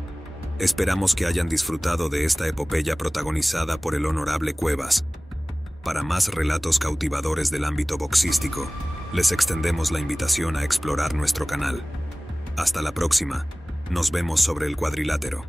Esperamos que hayan disfrutado de esta epopeya protagonizada por el honorable Cuevas. Para más relatos cautivadores del ámbito boxístico, les extendemos la invitación a explorar nuestro canal. Hasta la próxima, nos vemos sobre el cuadrilátero.